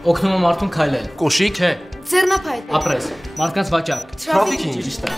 Օգնում է մարդուն քայլել։ Կոշիկ։ Չէ, Ձեռնափայտ։ ապրես։ Մարդկանց վաճառք։ Թրաֆիքինգ։ Ճիշտ է։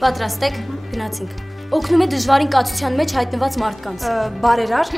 Պատրաստ եք, գնացինք։ Օգնում է դժվարին կացության մեջ հայտնված մարդկանց։ Բարերար,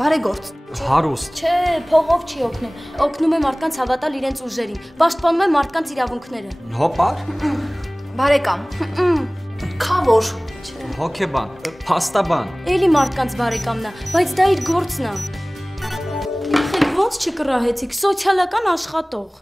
բարեգործ։ Հարուստ։ Չէ, փողով չի օգնում։ Օգնում է մարդկանց հավատալ իրենց ուժերին։ Պաշտպանում է մարդկանց իրավունքները։ Հոպար։ Բարեկամ։ Խավոր։ Հոկեբան։ Փաստաբան։ Էլի մարդկանց բարեկամն է, բայց դա իր գործն է։ ո՞նց չկռահեցիք, սոցիալական աշխատող։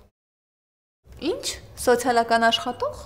Ինչ։ Սոցիալական աշխատող։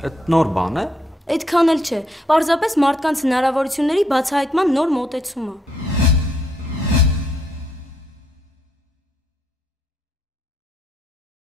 Այդ նոր բան է։ Այդքան էլ չէ։ Պարզապես մարդկանց հնարավորությունների բացահայտման նոր մոտեցումը։